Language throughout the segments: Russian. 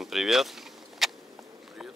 Всем привет! Привет.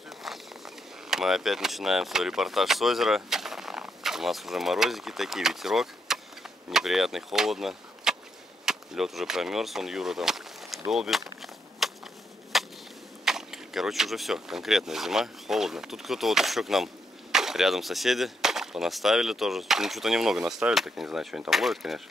Мы опять начинаем свой репортаж с озера. У нас уже морозики такие, ветерок. Неприятный, холодно. Лед уже промерз, он Юра там долбит. Короче, уже все, конкретная зима, холодно. Тут кто-то вот еще к нам рядом соседи понаставили тоже. Ну, что-то немного наставили, так я не знаю, что они там ловят, конечно.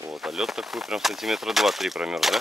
Вот, а лед такой прям сантиметра два-три промерз, да?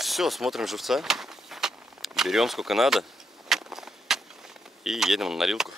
Все, смотрим живца. Берем сколько надо. И едем на рилку.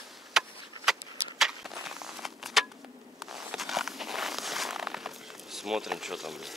Смотрим, что там, блин.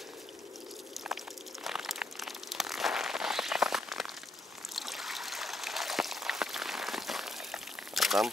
А там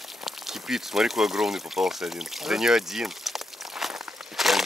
кипит. Смотри, какой огромный попался один. Да не один.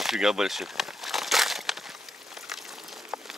Дофига больших.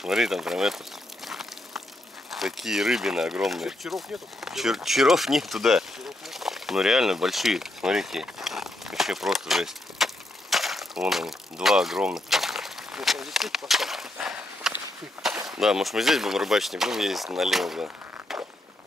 Смотри, там прям это. Такие рыбины огромные. Черов нету? Чер- черов нету, да. Черов нету. Ну реально большие. Смотрите. Вообще просто жесть. Вон они. Два огромных. Да, может мы здесь будем рыбачить, не будем ездить налево, да.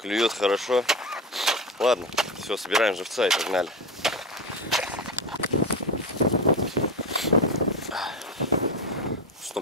Клюет хорошо. Ладно, все, собираем живца и погнали.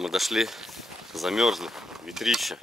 Мы дошли, замерзли, ветрище,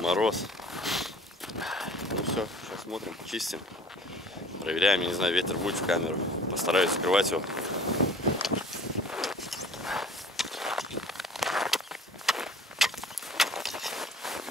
мороз. Ну все, сейчас смотрим, чистим, проверяем, я не знаю, ветер будет в камеру. Постараюсь скрывать его.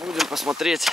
Будем посмотреть.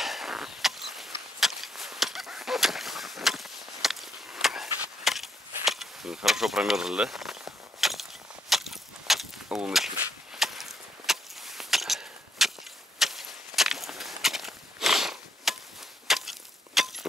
Хорошо промерзли, да? Луночки.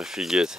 Офигеть.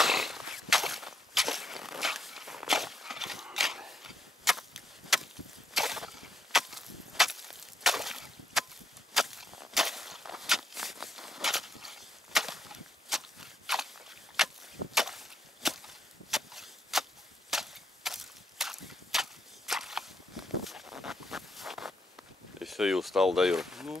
Все, и устал, да, Юра? Ну,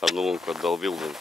Одну лунку отдолбил, блин.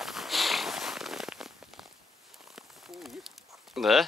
Да?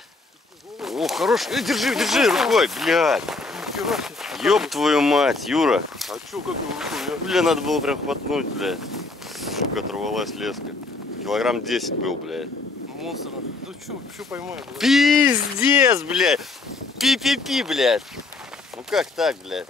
О, хорош. Э, держи, держи рукой, блядь. Ёб твою мать, Юра. А чё, как рукой? Бля, надо было прям хватнуть, блядь. Сука, оторвалась леска. Килограмм 10 был, блядь. Я... Монстр. Да чё, чё поймаю? блядь? Пиздец, блядь. Пи-пи-пи, блядь. Ну как так, блядь?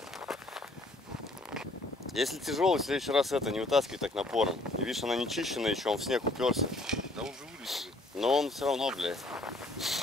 Если тяжелый, в следующий раз это не вытаскивай так напором. И видишь, она не чищена еще, он в снег уперся. Да он же вылез. Но он все равно, блядь.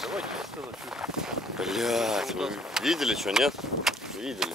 Давай, чё. Блядь, вы видели что, нет? Видели.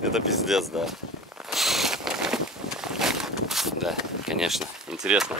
Это пиздец, да. Да, конечно, интересно.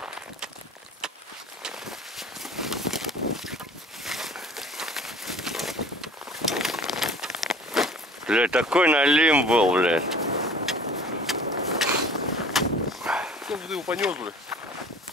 Блядь, такой налим был, блядь. Кто бы ты его понес, блядь?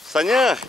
В санях.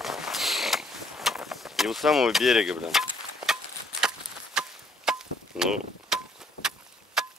И у самого берега, блин. Ну,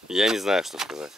я не знаю, что сказать.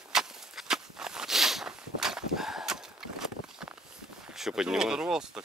Еще Чё он поднимаю. оторвался так?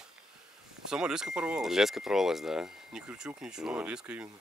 Сама леска порвалась. Леска порвалась, да. Не крючок, ничего, Ну. а леска именно.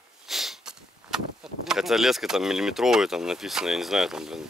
Хотя леска там миллиметровая, там написано, я не знаю, там, блин,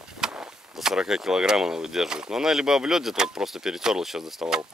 до 40 килограмм она выдерживает. Но она либо об лед где-то вот просто перетерла, сейчас доставал.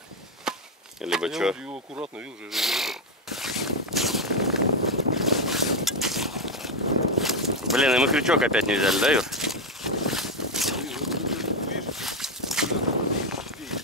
Либо Я что. его аккуратно видел, же, Блин, и мы крючок опять не взяли, да, Юр?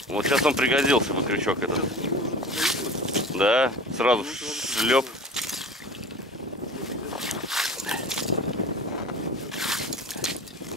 Вот сейчас он пригодился бы крючок этот. Да, сразу шлеп.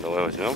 Давай возьмем.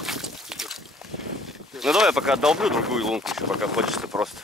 Ну давай я пока долблю другую лунку еще, пока хочется просто.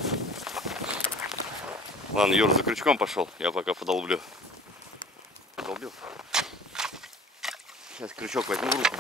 Ладно, Юра за крючком пошел, я пока подолблю. Подолбил. Сейчас крючок возьму в руку.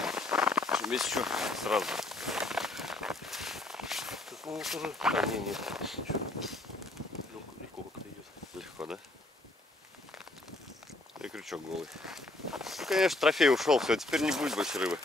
Есть еще сразу. Тут, ну, тоже... А, не, нет. Легко, легко как-то идет. Легко, да? И крючок голый. Конечно, трофей ушел, все, теперь не будет больше рыбы.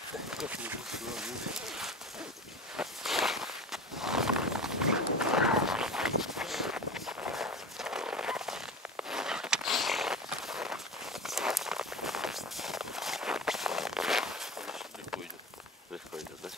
Легко идет. Да?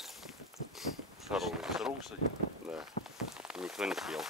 Здорово, кстати. Да. Никто не съел.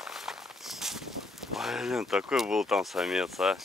Блин, такой был там самец, а.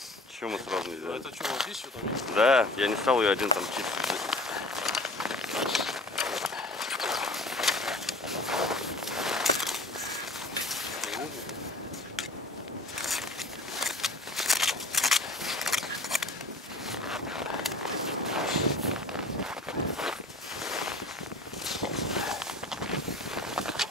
Мы сразу не А взяли? это что, вот здесь что там? Да, я не стал ее один там чистить.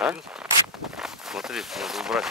А? Смотри, надо убрать.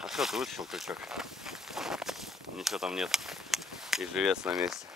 А что ты вытащил крючок? Ничего там нет. И живец на месте.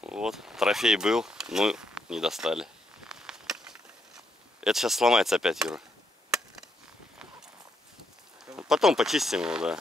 Вот, трофей был, ну не достали. Это сейчас сломается опять, Юра. Потом почистим его, да.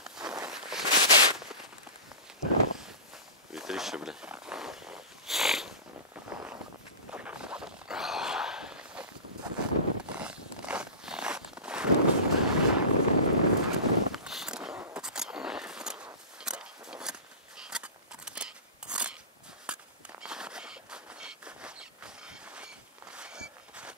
Ветрище, блядь.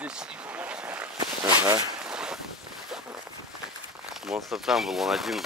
Здесь Ага. Монстр там был, он один.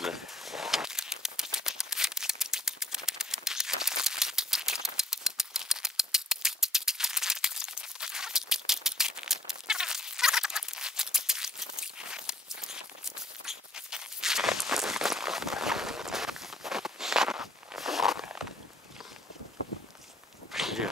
Где?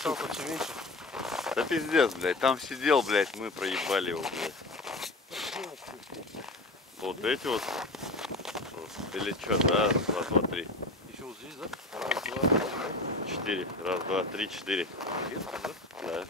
стал все меньше. Да пиздец, блядь, там сидел, блядь, мы проебали его, блядь. Вот эти вот. Или что, да? Раз, два, три. Еще вот здесь, да? Раз, два, Четыре. Раз, два, три, четыре. три, да?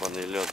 Да. Да ебаный лед.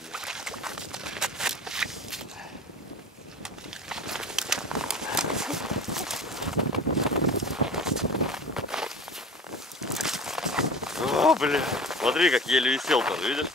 О, бля. Смотри, как еле висел-то, видишь?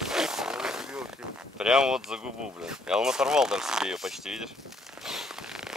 Прям вот за губу, блин. Я он оторвал даже себе ее почти, видишь?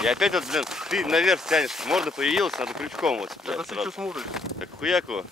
И опять вот, блин, ты наверх тянешь, морда появилась, надо крючком вот, блядь, а ты что смотришь? Так хуяк его.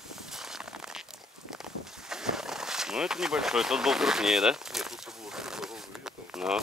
Ну это небольшой, тот был крупнее, да? Нет, тут было здоровый. Ну.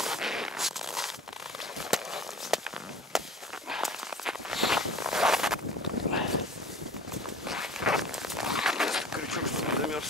Крючок что-то замерз.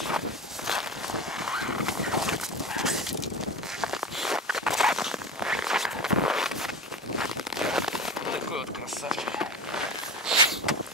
Такой вот красавчик.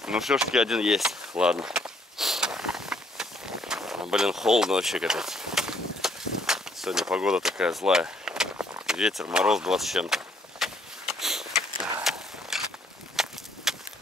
Ну все-таки один есть, ладно. Блин, холодно вообще капец. Сегодня погода такая злая. Ветер, мороз 20 с чем-то.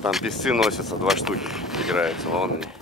Там песцы носятся, два штуки играются, вон они.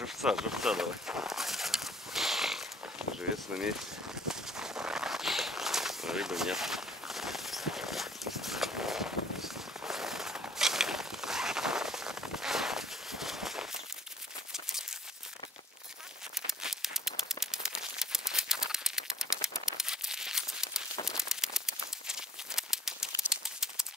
Живца, живца давай. Живец на месте. Рыбы нет.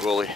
Голый.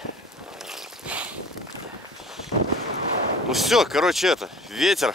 Ну все, короче, это, ветер.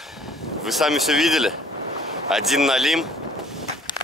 Вы сами все видели. Один налим.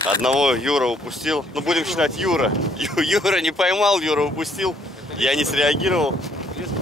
Одного Юра упустил. Ну, будем считать Юра. Ю- Юра не поймал, Юра упустил. Я не среагировал. Леска.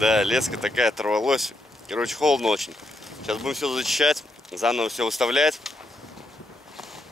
Да, леска такая оторвалась. Короче, холодно очень. Сейчас будем все зачищать, заново все выставлять.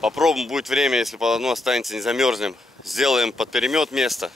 Попробуем, будет время, если по одну останется, не замерзнем. Сделаем под перемет место.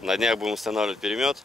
На днях будем устанавливать перемет.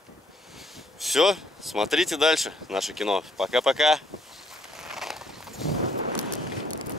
Все, смотрите дальше наше кино. Пока-пока.